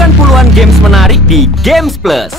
Temukan puluhan games menarik di Games Plus.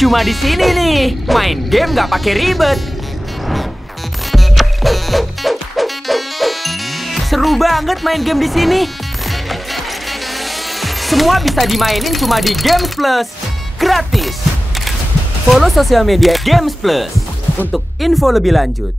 Cuma di sini nih, main game nggak pakai ribet. Seru banget main game di sini. Semua bisa dimainin cuma di Games Plus. Gratis. Follow sosial media Games Plus untuk info lebih lanjut.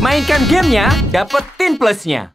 Mainkan gamenya, dapetin plusnya.